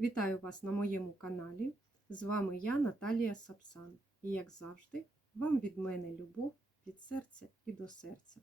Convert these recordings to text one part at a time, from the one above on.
Вітаю вас на моєму каналі. З вами я, Наталія Сапсан. І, як завжди, вам від мене любов від серця і до серця.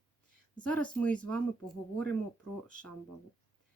Зараз ми з вами поговоримо про шамбалу.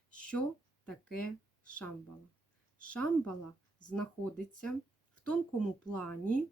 Що таке шамбала? Шамбала знаходиться в тонкому плані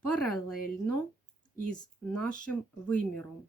паралельно із нашим виміром.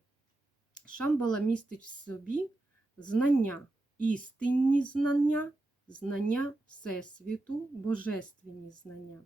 Шамбала містить в собі знання, істинні знання, знання Всесвіту, божественні знання.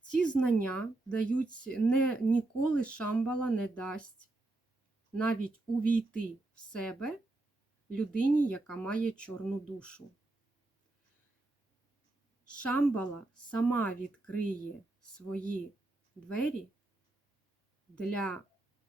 Ці знання дають не ніколи шамбала не дасть навіть увійти в себе людині, яка має чорну душу. Шамбала сама відкриє свої двері для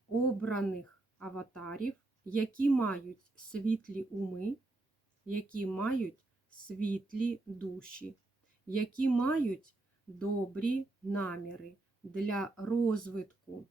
обраних аватарів, які мають світлі уми, які мають світлі душі, які мають добрі наміри для розвитку,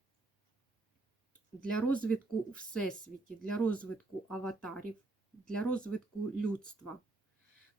для розвитку всесвіті, для розвитку аватарів, для розвитку людства,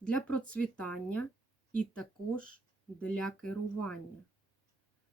для процвітання і також для керування.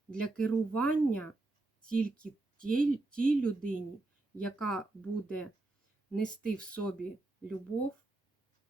Для керування тільки тій людині, яка буде нести в собі любов,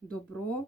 добро,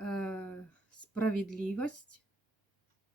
е, справедливість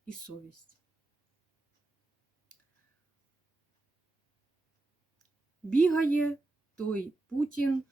і совість. Бігає той Путін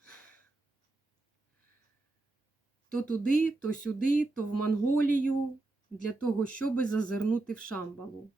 то туди, то сюди, то в Монголію для того, щоб зазирнути в Шамбалу.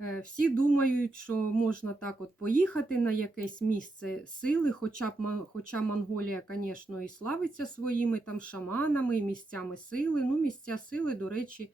Е, Всі думають, що можна так от поїхати на якесь місце сили, хоча б хоча Монголія, звісно, і славиться своїми там шаманами, місцями сили. Ну, Місця сили, до речі,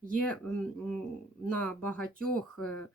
є на багатьох е,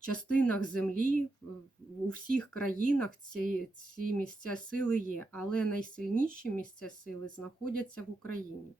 частинах землі, у всіх країнах ці, ці місця сили є, але найсильніші місця сили знаходяться в Україні.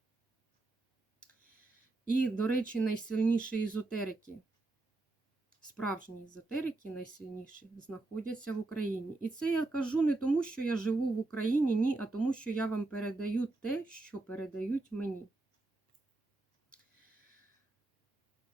І, до речі, найсильніші езотерики справжні езотерики найсильніші знаходяться в Україні. І це я кажу не тому, що я живу в Україні, ні, а тому, що я вам передаю те, що передають мені.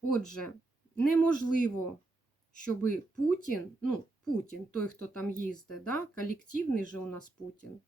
Отже, неможливо, щоб Путін, ну, Путін, той, хто там їздить, да, колективний же у нас Путін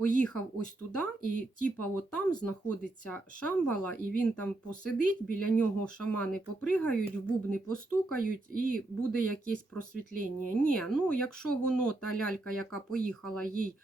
поїхав ось туди, і типа от там знаходиться шамбала, і він там посидить, біля нього шамани попригають, в бубни постукають, і буде якесь просвітлення. Ні, ну якщо воно, та лялька, яка поїхала, їй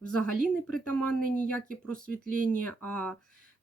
взагалі не притаманне ніяке просвітлення, а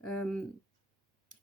ем,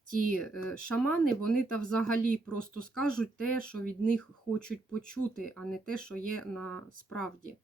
ті е, шамани, вони та взагалі просто скажуть те, що від них хочуть почути, а не те, що є насправді.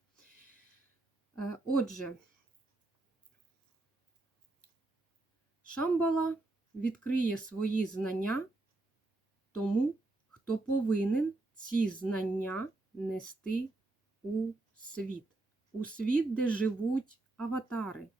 Е, отже, Шамбала відкриє свої знання тому, хто повинен ці знання нести у світ, у світ, де живуть аватари.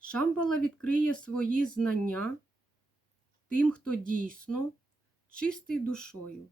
Шамбала відкриє свої знання тим, хто дійсно чистий душою,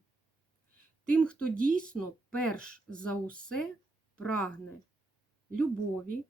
тим, хто дійсно перш за усе прагне любові,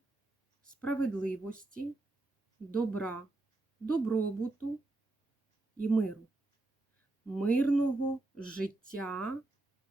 справедливості добра, добробуту і миру, мирного життя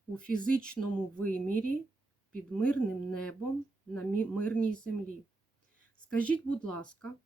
у фізичному вимірі під мирним небом на мирній землі. Скажіть, будь ласка,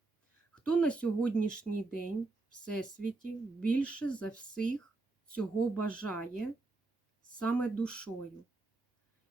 хто на сьогоднішній день Всесвіті більше за всіх цього бажає саме душою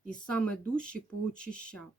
і саме душі поочищав?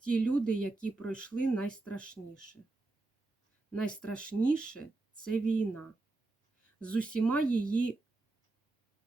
Ті люди, які пройшли найстрашніше. Найстрашніше це війна з усіма її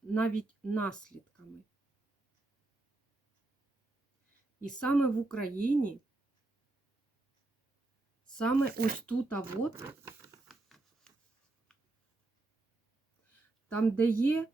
навіть наслідками. І саме в Україні, саме ось тут, а от, там, де є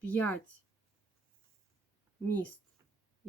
п'ять міст,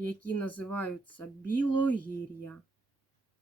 які називаються білогір'я,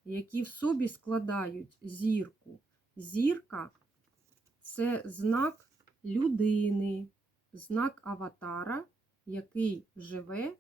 які в собі складають зірку. Зірка це знак людини, знак аватара, який живе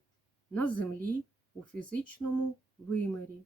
на землі у фізичному вимірі.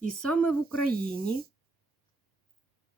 І саме в Україні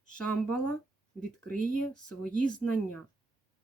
Шамбала відкриє свої знання.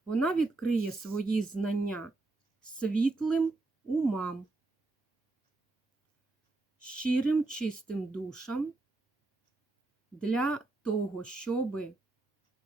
Вона відкриє свої знання світлим умам, щирим чистим душам для того, щоб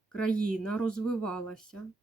країна розвивалася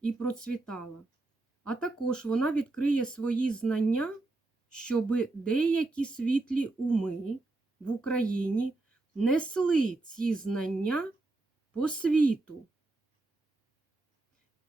і процвітала. А також вона відкриє свої знання, щоб деякі світлі уми в Україні несли ці знання по світу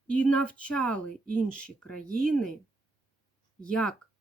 і навчали інші країни, як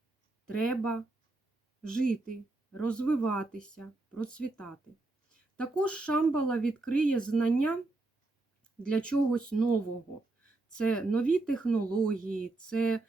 треба жити, розвиватися, процвітати. Також Шамбала відкриє знання для чогось нового. Це нові технології, це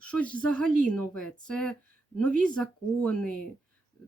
щось взагалі нове, це нові закони,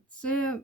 це,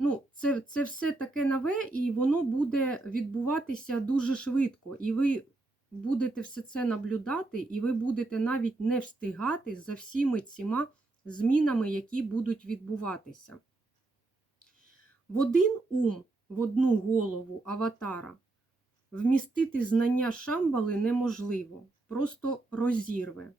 ну, це, це все таке нове, і воно буде відбуватися дуже швидко. І ви будете все це наблюдати, і ви будете навіть не встигати за всіми цими змінами, які будуть відбуватися. В один ум, в одну голову аватара вмістити знання Шамбали неможливо, просто розірве.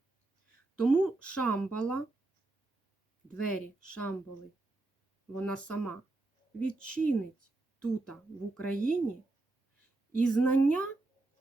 Тому Шамбала, двері Шамбали, вона сама відчинить тута в Україні, і знання,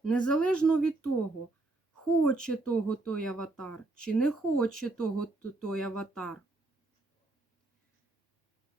незалежно від того, хоче того той аватар, чи не хоче того той аватар,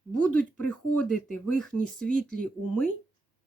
будуть приходити в їхні світлі уми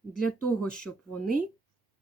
для того, щоб вони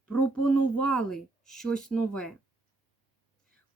пропонували щось нове.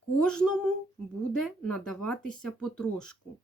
Кожному буде надаватися потрошку.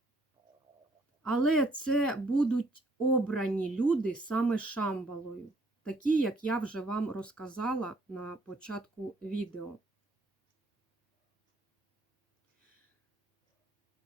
Але це будуть обрані люди саме Шамбалою, такі, як я вже вам розказала на початку відео.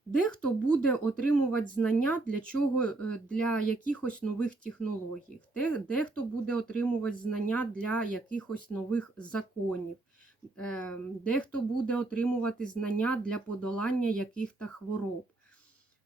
Дехто буде отримувати знання для чого, е, для якихось нових технологій, дехто буде отримувати знання для якихось нових законів, е, дехто буде отримувати знання для подолання яких-то хвороб,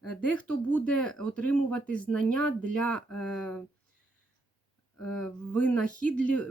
дехто буде отримувати знання для е, е,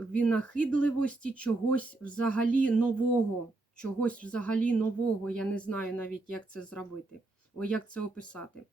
винахідливості чогось взагалі нового. Чогось взагалі нового, я не знаю навіть, як це зробити. О, як це описати?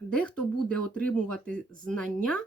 Дехто буде отримувати знання,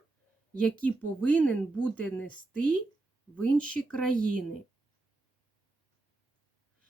які повинен буде нести в інші країни.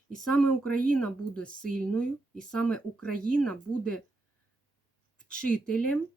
І саме Україна буде сильною, і саме Україна буде вчителем,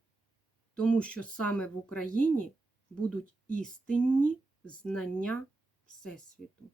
тому що саме в Україні будуть істинні знання Всесвіту.